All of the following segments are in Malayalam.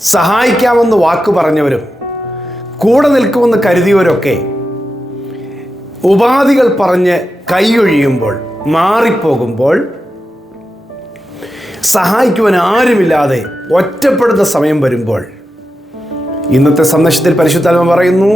സഹായിക്കാമെന്ന് വാക്ക് പറഞ്ഞവരും കൂടെ നിൽക്കുമെന്ന് കരുതിയവരൊക്കെ ഉപാധികൾ പറഞ്ഞ് കൈയൊഴിയുമ്പോൾ മാറിപ്പോകുമ്പോൾ സഹായിക്കുവാൻ ആരുമില്ലാതെ ഒറ്റപ്പെടുന്ന സമയം വരുമ്പോൾ. ഇന്നത്തെ സന്ദേശത്തിൽ പരിശുദ്ധാത്മ പറയുന്നു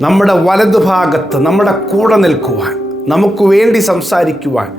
നമ്മുടെ വലതുഭാഗത്ത് നമ്മുടെ കൂടെ നിൽക്കുവാൻ നമുക്ക് വേണ്ടി സംസാരിക്കുവാൻ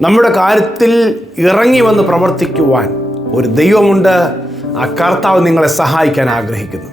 നമ്മുടെ കാര്യത്തിൽ ഇറങ്ങി വന്ന് പ്രവർത്തിക്കുവാൻ ഒരു ദൈവമുണ്ട്. ആ കർത്താവ് നിങ്ങളെ സഹായിക്കാൻ ആഗ്രഹിക്കുന്നു.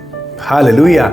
ഹാലലൂയ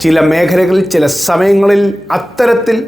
ചില മേഖലകളിൽ ചില സമയങ്ങളിൽ അത്തരത്തിൽ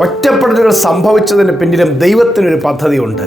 ഒറ്റപ്പെടലുകൾ സംഭവിച്ചതിന് പിന്നിലും ദൈവത്തിനൊരു പദ്ധതിയുണ്ട്.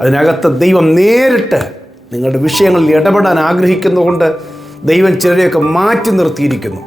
അതിനകത്ത് ദൈവം നേരിട്ട് നിങ്ങളുടെ വിഷയങ്ങളിൽ ഇടപെടാൻ ആഗ്രഹിക്കുന്നതുകൊണ്ട് ദൈവം ചിലരെയൊക്കെ മാറ്റി നിർത്തിയിരിക്കുന്നു.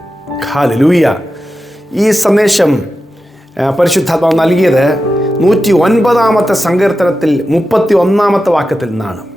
ഹാലലൂയ ഈ സന്ദേശം പരിശുദ്ധാത്മാവ് നൽകിയത് നൂറ്റി ഒൻപതാമത്തെ സങ്കീർത്തനത്തിൽ മുപ്പത്തി ഒന്നാമത്തെ വാക്യത്തിൽ നിന്നാണ്.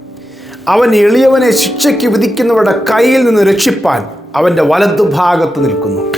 അവൻ എളിയവനെ ശിക്ഷയ്ക്ക് വിധിക്കുന്നവരുടെ കയ്യിൽ നിന്ന് രക്ഷിപ്പാൻ അവന്റെ വലതുഭാഗത്ത് നിൽക്കുന്നു.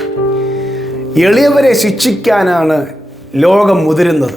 എളിയവരെ ശിക്ഷിക്കാനാണ് ലോകം മുതിരുന്നത്.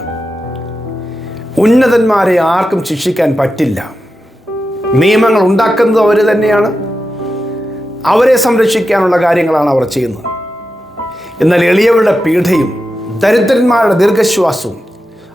ഉന്നതന്മാരെ ആർക്കും ശിക്ഷിക്കാൻ പറ്റില്ല. നിയമങ്ങൾ ഉണ്ടാക്കുന്നത് അവർ തന്നെയാണ്. അവരെ സംരക്ഷിക്കാനുള്ള കാര്യങ്ങളാണ് അവർ ചെയ്യുന്നത്. എന്നാൽ എളിയവരുടെ പീഠയും ദരിദ്രന്മാരുടെ ദീർഘശ്വാസവും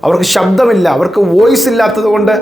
അവർക്ക് ശബ്ദമില്ല അവർക്ക് വോയിസ് ഇല്ലാത്തത് കൊണ്ട്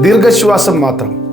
ദീർഘശ്വാസം മാത്രം.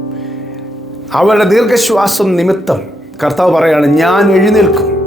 അവരുടെ ദീർഘശ്വാസം നിമിത്തം കർത്താവ് പറയാണ് ഞാൻ എഴുന്നേൽക്കും.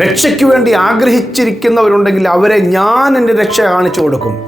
രക്ഷയ്ക്ക് വേണ്ടി ആഗ്രഹിച്ചിരിക്കുന്നവരുണ്ടെങ്കിൽ അവരെ ഞാൻ എന്റെ രക്ഷ കാണിച്ചു കൊടുക്കും.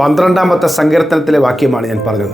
പന്ത്രണ്ടാമത്തെ സങ്കീർത്തനത്തിലെ വാക്യമാണ് ഞാൻ പറഞ്ഞത്.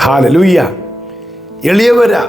ഹാലലൂയ്യ. എളിയവരാ.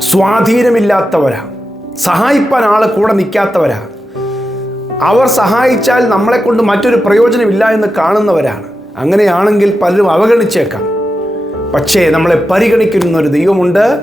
സ്വാധീനമില്ലാത്തവരാ. സഹായിപ്പാൻ ആളെ കൂടെ നിൽക്കാത്തവരാ. അവർ സഹായിച്ചാൽ നമ്മളെ കൊണ്ട് മറ്റൊരു പ്രയോജനമില്ല എന്ന് കാണുന്നവരാണ്. അങ്ങനെയാണെങ്കിൽ പലരും അവഗണിച്ചേക്കാം. പക്ഷേ നമ്മളെ പരിഗണിക്കുന്ന ഒരു ദൈവമുണ്ട്.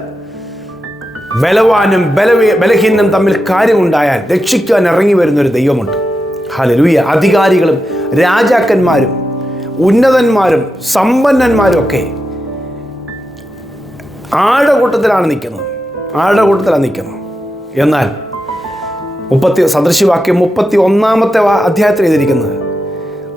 ബലവാനും ബലവേ ബലഹീനം തമ്മിൽ കാര്യമുണ്ടായാൽ രക്ഷിക്കാൻ ഇറങ്ങി വരുന്ന ഒരു ദൈവമുണ്ട്. ഹലലൂയ അധികാരികളും രാജാക്കന്മാരും ഉന്നതന്മാരും സമ്പന്നന്മാരും ഒക്കെ ആഴകൂട്ടത്തിലാണ് കൂട്ടത്തിലാണ് നിൽക്കുന്നത്. ആഴകൂട്ടത്തിലാണ് കൂട്ടത്തിലാണ് നിൽക്കുന്നത്. എന്നാൽ മുപ്പത്തി സദൃശിവാക്യം മുപ്പത്തി ഒന്നാമത്തെ അധ്യായത്തിൽ എഴുതിയിരിക്കുന്നത്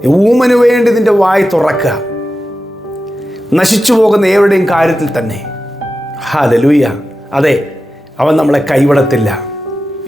ഊമന് വേണ്ടി നിന്റെ വായി തുറക്കുക. നശിച്ചു പോകുന്ന ഏവരുടെയും കാര്യത്തിൽ തന്നെ. ഹാലലൂയ അതെ അവൻ നമ്മളെ കൈവിടത്തില്ല.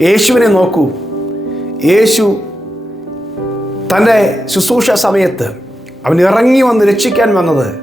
യേശുവിനെ നോക്കൂ. യേശു തന്റെ ശുശ്രൂഷ സമയത്ത് അവൻ ഇറങ്ങി വന്ന് രക്ഷിക്കാൻ വന്നത്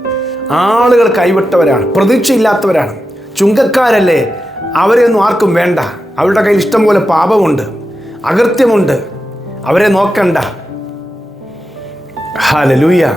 ആളുകൾ കൈവിട്ടവരാണ് പ്രതീക്ഷയില്ലാത്തവരാണ്. ചുങ്കക്കാരല്ലേ അവരെയൊന്നും ആർക്കും വേണ്ട. അവരുടെ കയ്യിൽ ഇഷ്ടം പോലെ പാപമുണ്ട് അകൃത്യമുണ്ട്. അവരെ നോക്കണ്ട. ഹാലലൂയ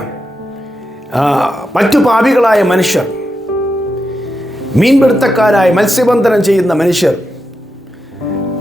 മറ്റു പാപികളായ മനുഷ്യർ മീൻപിടുത്തക്കാരായ മത്സ്യബന്ധനം ചെയ്യുന്ന മനുഷ്യർ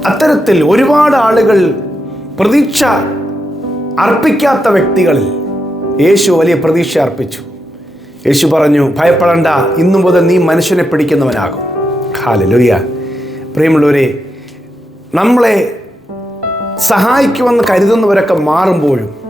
അത്തരത്തിൽ ഒരുപാട് ആളുകൾ പ്രതീക്ഷ അർപ്പിക്കാത്ത വ്യക്തികളിൽ യേശു വലിയ പ്രതീക്ഷ അർപ്പിച്ചു. യേശു പറഞ്ഞു ഭയപ്പെടണ്ട ഇന്നു മുതൽ നീ മനുഷ്യനെ പിടിക്കുന്നവനാകും. ഹാലലുയ്യ പ്രിയമുള്ളവരെ നമ്മളെ സഹായിക്കുമെന്ന് കരുതുന്നവരൊക്കെ മാറുമ്പോഴും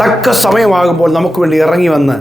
തക്ക സമയമാകുമ്പോൾ നമുക്ക് വേണ്ടി ഇറങ്ങി വന്ന്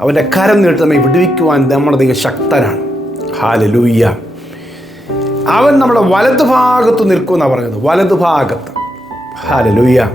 അവന്റെ കരം നീട്ടി നമ്മെ വിടുവിക്കുവാൻ നമ്മുടെ ദൈവം ശക്തനാണ്. ഹാലലൂയ്യ അവൻ നമ്മുടെ വലതുഭാഗത്ത് നിൽക്കുമെന്നാണ് പറഞ്ഞത് വലതുഭാഗത്ത് ഹാലലൂയ്യ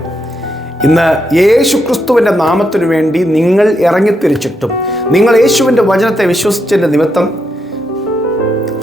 ഇന്ന് യേശു ക്രിസ്തുവിന്റെ നാമത്തിനു വേണ്ടി നിങ്ങൾ ഇറങ്ങിത്തിരിച്ചിട്ടും നിങ്ങൾ യേശുവിന്റെ വചനത്തെ വിശ്വസിച്ചതിന്റെ നിമിത്തം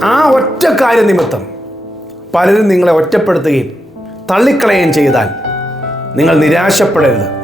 ആ ഒറ്റ കാര്യ നിമിത്തം പലരും നിങ്ങളെ ഒറ്റപ്പെടുത്തുകയും തള്ളിക്കളയുകയും ചെയ്താൽ നിങ്ങൾ നിരാശപ്പെടരുത്.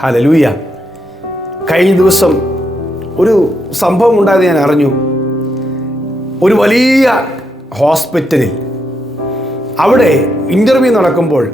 ഹലലൂയ കഴിഞ്ഞ ദിവസം ഒരു സംഭവം ഉണ്ടായത് ഞാൻ അറിഞ്ഞു. ഒരു വലിയ ഹോസ്പിറ്റലിൽ അവിടെ ഇന്റർവ്യൂ നടക്കുമ്പോൾ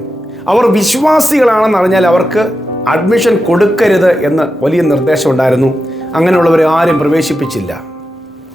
അവർ വിശ്വാസികളാണെന്ന് അറിഞ്ഞാൽ അവർക്ക് അഡ്മിഷൻ കൊടുക്കരുത് എന്ന് വലിയ നിർദ്ദേശം ഉണ്ടായിരുന്നു. അങ്ങനെയുള്ളവരെ ആരും പ്രവേശിപ്പിച്ചില്ല.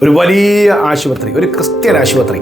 ഒരു വലിയ ആശുപത്രി ഒരു ക്രിസ്ത്യൻ ആശുപത്രി.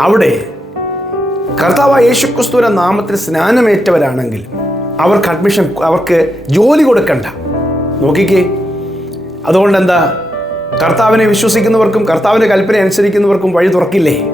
അവിടെ കർത്താവ് യേശുക്രിസ്തുവിന്റെ നാമത്തിൽ സ്നാനമേറ്റവരാണെങ്കിൽ അവർക്ക് അഡ്മിഷൻ അവർക്ക് ജോലി കൊടുക്കണ്ട. നോക്കിക്കേ. അതുകൊണ്ട് എന്താ കർത്താവിനെ വിശ്വസിക്കുന്നവർക്കും കർത്താവിന്റെ കൽപ്പന അനുസരിക്കുന്നവർക്കും വഴി തുറക്കില്ലേ?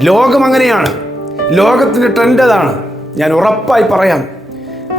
ലോകം അങ്ങനെയാണ്. ലോകത്തിന്റെ ട്രെൻഡ് അതാണ്. ഞാൻ ഉറപ്പായി പറയാം.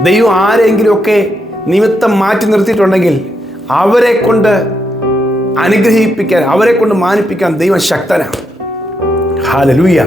ദൈവം ആരെങ്കിലുമൊക്കെ നിമിത്തം മാറ്റി നിർത്തിയിട്ടുണ്ടെങ്കിൽ അവരെ കൊണ്ട് അനുഗ്രഹിപ്പിക്കാൻ അവരെ കൊണ്ട് മാനിപ്പിക്കാൻ ദൈവം ശക്തനാണ്. ഹാലലൂയ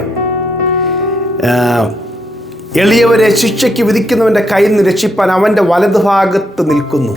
എളിയവരെ ശിക്ഷയ്ക്ക് വിധിക്കുന്നവന്റെ കൈ നിന്ന് രക്ഷിപ്പാൻ അവന്റെ വലതുഭാഗത്ത് നിൽക്കുന്നു.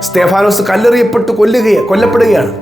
സ്തേഫാനോസ് കല്ലെറിയപ്പെട്ട് കൊല്ലുകയാണ് കൊല്ലപ്പെടുകയാണ്.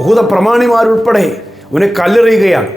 യഹൂദ പ്രമാണിമാരുൾപ്പെടെ അവനെ കല്ലെറിയുകയാണ്.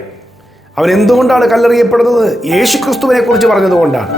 അവൻ എന്തുകൊണ്ടാണ് കല്ലെറിയപ്പെടുന്നത്? യേശു ക്രിസ്തുവിനെ കുറിച്ച് പറഞ്ഞതുകൊണ്ടാണ്.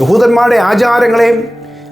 യഹൂദന്മാരുടെ ആചാരങ്ങളെയും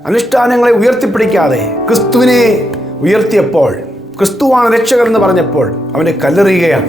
അനുഷ്ഠാനങ്ങളെ ഉയർത്തിപ്പിടിക്കാതെ ക്രിസ്തുവിനെ ഉയർത്തിയപ്പോൾ ക്രിസ്തുവാണ് രക്ഷകൻ എന്ന് പറഞ്ഞപ്പോൾ അവനെ കല്ലെറിയുകയാണ്.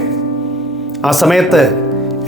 ആ സമയത്ത്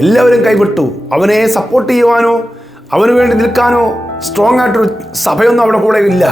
എല്ലാവരും കൈവിട്ടു. അവനെ സപ്പോർട്ട് ചെയ്യുവാനോ അവന് വേണ്ടി നിൽക്കാനോ സ്ട്രോങ് ആയിട്ടൊരു സഭയൊന്നും അവിടെ കൂടെ ഇല്ല.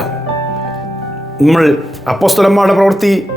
നമ്മൾ അപ്പോസ്തലന്മാരുടെ പ്രവൃത്തി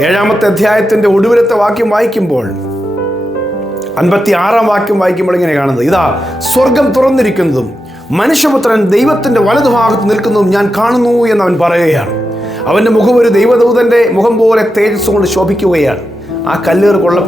ഏഴാമത്തെ അധ്യായത്തിന്റെ ഒടുവിലത്തെ വാക്യം വായിക്കുമ്പോൾ അൻപത്തി ആറാം വാക്യം വായിക്കുമ്പോൾ ഇങ്ങനെ കാണുന്നത് ഇതാ സ്വർഗം തുറന്നിരിക്കുന്നതും മനുഷ്യപുത്രൻ ദൈവത്തിന്റെ വലതുഭാഗത്ത് നിൽക്കുന്നതും ഞാൻ കാണുന്നു എന്ന് അവൻ പറയുകയാണ്. അവന്റെ മുഖം ഒരു ദൈവദൂതന്റെ മുഖം പോലെ തേജസ് കൊണ്ട് ശോഭിക്കുകയാണ്. ആ കല്ലേറ് കൊള്ള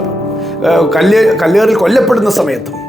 കല്ല് കല്ലേറിൽ കൊല്ലപ്പെടുന്ന സമയത്തും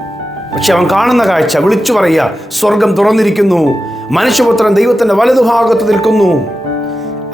പക്ഷെ അവൻ കാണുന്ന കാഴ്ച വിളിച്ചു പറയുക സ്വർഗം തുറന്നിരിക്കുന്നു മനുഷ്യപുത്രൻ ദൈവത്തിന്റെ വലതുഭാഗത്ത് നിൽക്കുന്നു.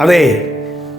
അതെ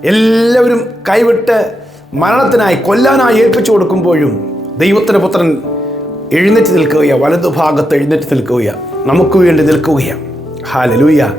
എല്ലാവരും കൈവിട്ട് മരണത്തിനായി കൊല്ലാനായി ഏൽപ്പിച്ചു കൊടുക്കുമ്പോഴും ദൈവത്തിന്റെ പുത്രൻ എഴുന്നേറ്റ് നിൽക്കുകയാണ് വലതുഭാഗത്ത് എഴുന്നേറ്റ് നിൽക്കുകയാണ് നമുക്ക് വേണ്ടി നിൽക്കുകയാണ് ഹാലലൂയ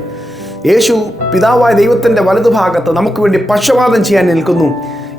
യേശു പിതാവായ ദൈവത്തിന്റെ വലതുഭാഗത്ത് നമുക്ക് വേണ്ടി പക്ഷപാതം ചെയ്യാൻ നിൽക്കുന്നു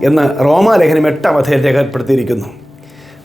എന്ന് റോമാലേഖനം എട്ടാം അധ്യായം രേഖപ്പെടുത്തിയിരിക്കുന്നു.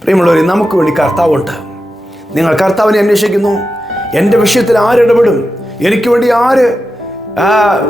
പ്രിയമുള്ളവർ നമുക്ക് വേണ്ടി കർത്താവുണ്ട്. നിങ്ങൾ കർത്താവിനെ അന്വേഷിക്കുന്നു. എന്റെ വിഷയത്തിൽ ആരിടപെടും എനിക്ക് വേണ്ടി ആര്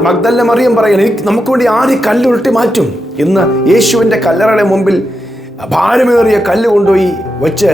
മഗ്ദല്ല മറിയം പറയാൻ എനിക്ക് നമുക്ക് വേണ്ടി ആര് ഈ കല്ല് ഉരുട്ടി മാറ്റും? ഇന്ന് യേശുവിന്റെ കല്ലറയുടെ മുമ്പിൽ ഭാരമേറിയ കല്ല് കൊണ്ടുപോയി വെച്ച്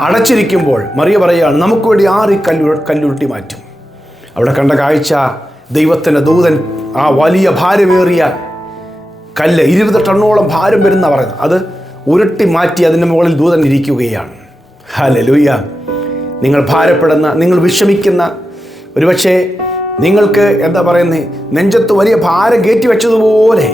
അടച്ചിരിക്കുമ്പോൾ മറിയ പറയുകയാണ് നമുക്ക് വേണ്ടി ആര് കല്ലു കല്ല് കല്ലുരുട്ടി മാറ്റും? അവിടെ കണ്ട കാഴ്ച ദൈവത്തിന്റെ ദൂതൻ ആ വലിയ ഭാരമേറിയ കല്ല് ഇരുപത് ടണ്ണോളം ഭാരം വരുന്ന പറയുന്നത്. അത് ഉരുട്ടി മാറ്റി അതിന്റെ മുകളിൽ ദൂതൻ ഇരിക്കുകയാണ്. ഹലലൂയ നിങ്ങൾ ഭാരപ്പെടുന്ന നിങ്ങൾ വിഷമിക്കുന്ന ഒരുപക്ഷെ നിങ്ങൾക്ക് എന്താ പറയുന്നത് നെഞ്ചത്ത് വലിയ ഭാരം കയറ്റി വെച്ചതുപോലെ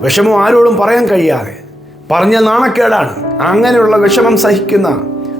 വിഷമം ആരോടും പറയാൻ കഴിയാതെ പറഞ്ഞ നാണക്കേടാണ്. അങ്ങനെയുള്ള വിഷമം സഹിക്കുന്ന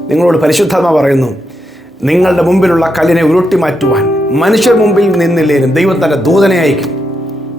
നിങ്ങളോട് പരിശുദ്ധമ പറയുന്നു നിങ്ങളുടെ മുമ്പിലുള്ള കല്ലിനെ ഉരുട്ടി മാറ്റുവാൻ മനുഷ്യർ മുമ്പിൽ നിന്നില്ലേലും ദൈവം തന്റെ ദൂതനെ അയക്കും.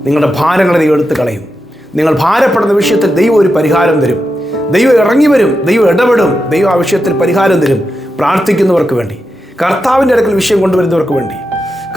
നിങ്ങളുടെ ഭാരങ്ങളെ ദൈവം എടുത്തു കളയും നിങ്ങൾ ഭാരപ്പെടുന്ന വിഷയത്തിൽ ദൈവം ഒരു പരിഹാരം തരും. ദൈവം ഇറങ്ങി വരും ദൈവം ഇടപെടും ദൈവം ആ വിഷയത്തിൽ പരിഹാരം തരും പ്രാർത്ഥിക്കുന്നവർക്ക് വേണ്ടി. കർത്താവിന്റെ അടുക്കൽ വിഷയം കൊണ്ടുവരുന്നവർക്ക് വേണ്ടി.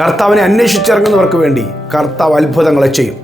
കർത്താവിനെ അന്വേഷിച്ചിറങ്ങുന്നവർക്ക് വേണ്ടി കർത്താവ് അത്ഭുതങ്ങളെ ചെയ്യും.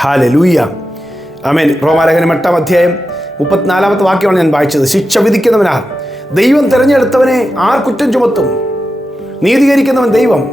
ഹാല ലൂയ അമേൻ റോമാലേഖനം എട്ടാം അധ്യായം മുപ്പത്തിനാലാമത്തെ വാക്യമാണ് ഞാൻ വായിച്ചത്. ശിക്ഷ വിധിക്കുന്നവനാ ദൈവം തിരഞ്ഞെടുത്തവനെ ആർ കുറ്റം ചുമത്തും? നീതീകരിക്കുന്നവൻ ദൈവം.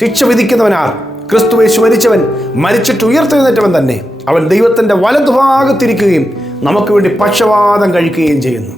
ശിക്ഷ വിധിക്കുന്നവനാർ ക്രിസ്തു യേശു മരിച്ചവൻ. മരിച്ചിട്ട് ഉയർത്തെഴുന്നേറ്റവൻ തന്നെ. അവൻ ദൈവത്തിന്റെ വലതുഭാഗത്തിരിക്കുകയും നമുക്ക് വേണ്ടി പക്ഷപാതം കഴിക്കുകയും ചെയ്യുന്നു.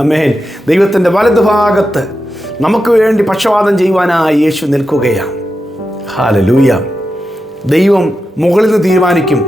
അമേൻ ദൈവത്തിന്റെ വലതുഭാഗത്ത് നമുക്ക് വേണ്ടി പക്ഷപാതം ചെയ്യുവാനായി യേശു നിൽക്കുകയാണ്. ഹാലലൂയ ദൈവം മുകളിൽ നിന്ന് തീരുമാനിക്കും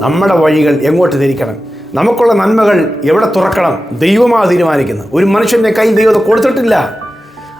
നമ്മുടെ വഴികൾ എങ്ങോട്ട് തിരിക്കണം. നമുക്കുള്ള നന്മകൾ എവിടെ തുറക്കണം? ദൈവമാണ് തീരുമാനിക്കുന്നത് ഒരു മനുഷ്യന്റെ കയ്യിൽ ദൈവത്തെ കൊടുത്തിട്ടില്ല.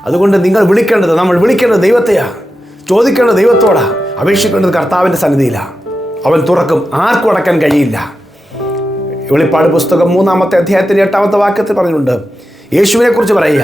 അതുകൊണ്ട് നിങ്ങൾ വിളിക്കേണ്ടത് നമ്മൾ വിളിക്കേണ്ടത് ദൈവത്തെയാ. ചോദിക്കേണ്ടത് ദൈവത്തോടാണ് അപേക്ഷിക്കേണ്ടത് കർത്താവിന്റെ സന്നിധിയിലാണ് അവൻ തുറക്കും. ആർക്കും അടക്കാൻ കഴിയില്ല. വെളിപ്പാട് പുസ്തകം മൂന്നാമത്തെ അധ്യായത്തിന്റെ എട്ടാമത്തെ വാക്യത്തിൽ പറഞ്ഞിട്ടുണ്ട്. യേശുവിനെ കുറിച്ച് പറയുക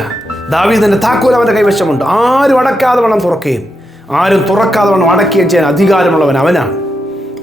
ദാവീദിന്റെ താക്കോൽ അവന്റെ കൈവശമുണ്ട്. ആരും അടക്കാതെ വേണം തുറക്കുകയും ആരും തുറക്കാതെ വേണം അടക്കുകയും ചെയ്യാൻ അധികാരമുള്ളവൻ അവനാണ്.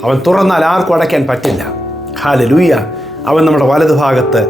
അവൻ തുറന്നാൽ ആർക്കും അടയ്ക്കാൻ പറ്റില്ല. ഹാല ലൂയ അവൻ നമ്മുടെ വലതുഭാഗത്ത്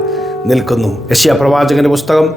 നിൽക്കുന്നു. യശ്യ പ്രവാചകന്റെ പുസ്തകം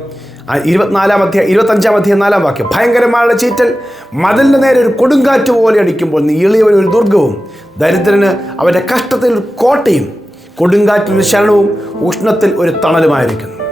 ഇരുപത്തിനാലാം അധ്യായം ഇരുപത്തഞ്ചാം അധ്യായം നാലാം വാക്യം. ഭയങ്കരമായ ചീറ്റൽ മതിലിന്റെ നേരെ ഒരു കൊടുങ്കാറ്റ് പോലെ അടിക്കുമ്പോൾ നീ എളിയവൻ ഒരു ദുർഗവും ദരിദ്രന് അവന്റെ കഷ്ടത്തിൽ ഒരു കോട്ടയും കൊടുങ്കാറ്റിൽ ശരണവും ഉഷ്ണത്തിൽ ഒരു തണലുമായിരിക്കുന്നു.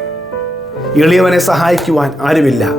എളിയവനെ സഹായിക്കുവാൻ ആരുമില്ല.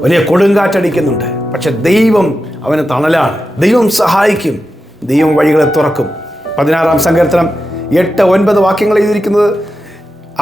വലിയ കൊടുങ്കാറ്റടിക്കുന്നുണ്ട്. പക്ഷെ ദൈവം അവന് തണലാണ്. ദൈവം സഹായിക്കും. ദൈവം വഴികളെ തുറക്കും. പതിനാറാം സങ്കീർത്തനം എട്ട് ഒൻപത് വാക്യങ്ങൾ എഴുതിയിരിക്കുന്നത്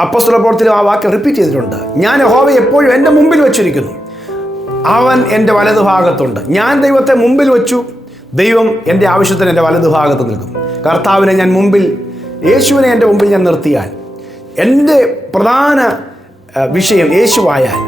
അപ്പസ്തുല ആ വാക്യം റിപ്പീറ്റ് ചെയ്തിട്ടുണ്ട്. ഞാൻ ഹോവ എപ്പോഴും എന്റെ മുമ്പിൽ വെച്ചിരിക്കുന്നു. അവൻ എന്റെ വലതുഭാഗത്തുണ്ട്. ഞാൻ ദൈവത്തെ മുമ്പിൽ വെച്ചു. ദൈവം എന്റെ ആവശ്യത്തിന് എന്റെ വലതുഭാഗത്ത് നിൽക്കും. കർത്താവിനെ ഞാൻ മുമ്പിൽ യേശുവിനെ എന്റെ മുമ്പിൽ ഞാൻ നിർത്തിയാൽ എന്റെ പ്രധാന വിഷയം യേശുവായാൽ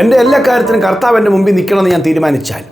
എന്റെ എല്ലാ കാര്യത്തിനും കർത്താവ് എന്റെ മുമ്പിൽ നിൽക്കണമെന്ന് ഞാൻ തീരുമാനിച്ചാൽ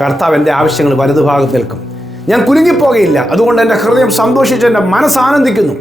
കർത്താവ് എന്റെ ആവശ്യങ്ങൾ വലതുഭാഗത്ത് നിൽക്കും. ഞാൻ കുലുങ്ങിപ്പോകയില്ല. അതുകൊണ്ട് എന്റെ ഹൃദയം സന്തോഷിച്ച് എന്റെ മനസ്സ് ആനന്ദിക്കുന്നു.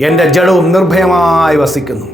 എന്റെ ജഡവും നിർഭയമായി വസിക്കുന്നു.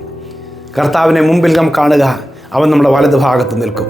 കർത്താവിനെ മുമ്പിൽ നാം കാണുക അവൻ നമ്മുടെ വലതുഭാഗത്ത് നിൽക്കും.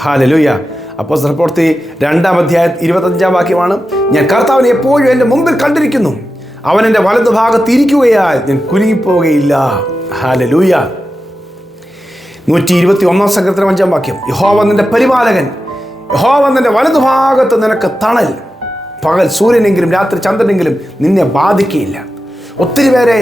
ഹാലലുയ. അപ്പോൾ പ്രവൃത്തി രണ്ടാം അധ്യായ ഇരുപത്തഞ്ചാം വാക്യമാണ് ഞാൻ കർത്താവിനെ എപ്പോഴും എന്റെ മുമ്പിൽ കണ്ടിരിക്കുന്നു. അവൻ എന്റെ വലതുഭാഗത്ത് ഇരിക്കുകയാൽ ഞാൻ കുലുങ്ങിപ്പോവുകയില്ല ഹാലലൂയ നൂറ്റി ഇരുപത്തി ഒന്നാം സങ്കീർത്തനം അഞ്ചാം വാക്യം. യഹോവ പരിപാലകൻ. യഹോവ നിന്റെ വലതുഭാഗത്ത് നിനക്ക് തണൽ. പകൽ സൂര്യനെങ്കിലും രാത്രി ചന്ദ്രനെങ്കിലും നിന്നെ ബാധിക്കുകയില്ല ഒത്തിരി പേരെ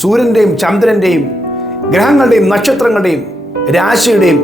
സൂര്യന്റെയും ചന്ദ്രന്റെയും ഗ്രഹങ്ങളുടെയും നക്ഷത്രങ്ങളുടെയും രാശിയുടെയും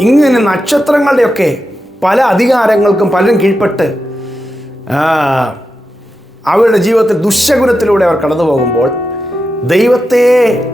ഇങ്ങനെ നക്ഷത്രങ്ങളുടെയൊക്കെ പല അധികാരങ്ങൾക്കും പലരും കീഴ്പ്പെട്ട് അവരുടെ ജീവിതത്തിൽ ദുശ്ശകുനത്തിലൂടെ അവർ കടന്നു പോകുമ്പോൾ ദൈവത്തെ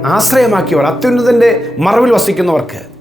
ആശ്രയമാക്കിയവർ അത്യുന്നതന്റെ മറവിൽ വസിക്കുന്നവർക്ക്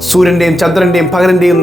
സൂര്യന്റെയും ചന്ദ്രന്റെയും പകരന്റെയും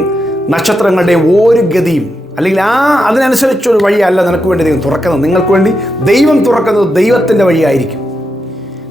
നക്ഷത്രങ്ങളുടെയും ഒരു ഗതിയും അല്ലെങ്കിൽ ആ അതിനനുസരിച്ചൊരു വഴിയല്ല നിനക്ക് വേണ്ടി ദൈവം തുറക്കുന്നത്. നിങ്ങൾക്ക് വേണ്ടി ദൈവം തുറക്കുന്നത് ദൈവത്തിന്റെ വഴിയായിരിക്കും.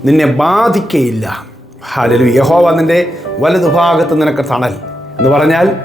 നിന്നെ ബാധിക്കയില്ല. ഹാലലു യഹോവ നിന്റെ വലതുഭാഗത്ത് നിനക്ക് തണൽ എന്ന് പറഞ്ഞാൽ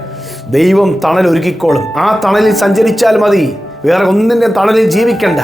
ദൈവം തണൽ ഒരുക്കിക്കോളും. ആ തണലിൽ സഞ്ചരിച്ചാൽ മതി. വേറെ ഒന്നിന്റെ തണലിൽ ജീവിക്കണ്ട.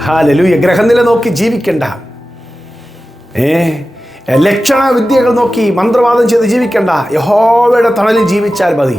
ഹാലലു ഗ്രഹനില നോക്കി ജീവിക്കണ്ട. ഏ? ലക്ഷണ വിദ്യകൾ നോക്കി മന്ത്രവാദം ചെയ്ത് ജീവിക്കണ്ട. യഹോവയുടെ തണലിൽ ജീവിച്ചാൽ മതി.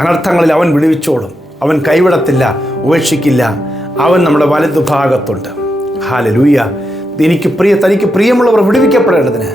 അനർത്ഥങ്ങളിൽ അവൻ വിടുവിച്ചോളും. അവൻ കൈവിടത്തില്ല ഉപേക്ഷിക്കില്ല. അവൻ നമ്മുടെ വലതുഭാഗത്തുണ്ട്. ഹാലലൂയ. എനിക്ക് പ്രിയ തനിക്ക് പ്രിയമുള്ളവർ വിടുവിക്കപ്പെടേണ്ടതിന്.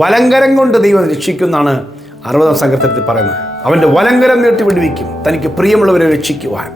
വലങ്കരം കൊണ്ട് ദൈവം രക്ഷിക്കുന്നതാണ് അറുപതാം സംഘത്തിൽ പറയുന്നത്. അവന്റെ വലങ്കരം നീട്ടി വിടുവിക്കും. തനിക്ക് പ്രിയമുള്ളവരെ രക്ഷിക്കുവാൻ.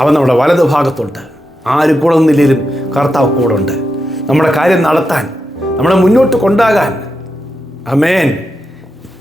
അവൻ നമ്മുടെ വലതുഭാഗത്തുണ്ട് ആര് കൂടെ നിന്നില്ലേലും കർത്താവ് കൂടെ ഉണ്ട് നമ്മുടെ കാര്യം നടത്താൻ നമ്മളെ മുന്നോട്ട് കൊണ്ടാകാൻ. അമേൻ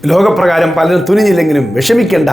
ലോകപ്രകാരം പലരും തുനിഞ്ഞില്ലെങ്കിലും വിഷമിക്കേണ്ട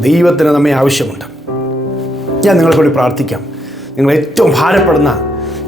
ദൈവത്തിന് നമ്മെ ആവശ്യമുണ്ട്. ഞാൻ നിങ്ങളെക്കൂടി പ്രാർത്ഥിക്കാം. നിങ്ങൾ ഏറ്റവും ഭാരപ്പെടുന്ന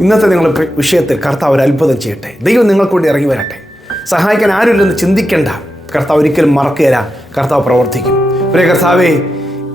ഇന്നത്തെ നിങ്ങളുടെ വിഷയത്തിൽ കർത്താവ് ഒരു അത്ഭുതം ചെയ്യട്ടെ. ദൈവം നിങ്ങൾക്കൂടി ഇറങ്ങി വരട്ടെ. സഹായിക്കാൻ ആരുമില്ലെന്ന് ചിന്തിക്കേണ്ട. കർത്താവ് ഒരിക്കലും മറക്കുകയില്ല. കർത്താവ് പ്രവർത്തിക്കും. പ്രിയ കർത്താവേ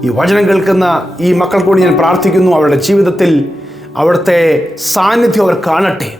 ഈ വചനം കേൾക്കുന്ന ഈ മക്കൾ കൂടി ഞാൻ പ്രാർത്ഥിക്കുന്നു. അവരുടെ ജീവിതത്തിൽ അവിടുത്തെ സാന്നിധ്യം അവർ കാണട്ടെ.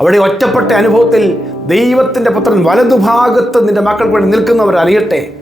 അവിടെ ഒറ്റപ്പെട്ട അനുഭവത്തിൽ ദൈവത്തിന്റെ പുത്രൻ വലതുഭാഗത്ത് നിന്റെ മക്കൾ വേണ്ടി നിൽക്കുന്നവർ അറിയട്ടെ.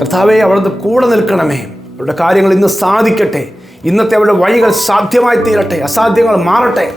കർത്താവെ അവിടുന്ന് കൂടെ നിൽക്കണമേ. അവരുടെ കാര്യങ്ങൾ ഇന്ന് സാധിക്കട്ടെ. ഇന്നത്തെ അവരുടെ വഴികൾ സാധ്യമായി തീരട്ടെ. അസാധ്യങ്ങൾ മാറട്ടെ.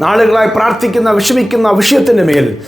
നാളുകളായി പ്രാർത്ഥിക്കുന്ന വിഷമിക്കുന്ന വിഷയത്തിന്റെ മേൽ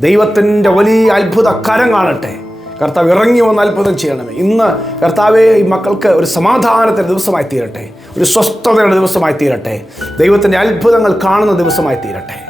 ദൈവത്തിന്റെ വലിയ അത്ഭുത കരം കാണട്ടെ. കർത്താവ് ഇറങ്ങി വന്ന് അത്ഭുതം ചെയ്യണമേ. ഇന്ന് കർത്താവെ ഈ മക്കൾക്ക് ഒരു സമാധാനത്തിന്റെ ദിവസമായി തീരട്ടെ. ഒരു സ്വസ്ഥതയുടെ ദിവസമായി തീരട്ടെ. ദൈവത്തിന്റെ അത്ഭുതങ്ങൾ കാണുന്ന ദിവസമായി തീരട്ടെ.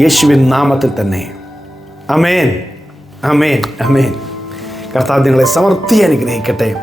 യേശുവിൻ നാമത്തിൽ തന്നെ. അമേൻ അമേൻ അമേൻ കർത്താവ് നിങ്ങളെ സമൃദ്ധി അനുഗ്രഹിക്കട്ടെ.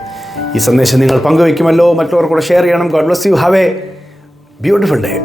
ഈ സന്ദേശം നിങ്ങൾ പങ്കുവയ്ക്കുമല്ലോ. മറ്റുള്ളവർ കൂടെ ഷെയർ ചെയ്യണം. God bless you. Have a beautiful day.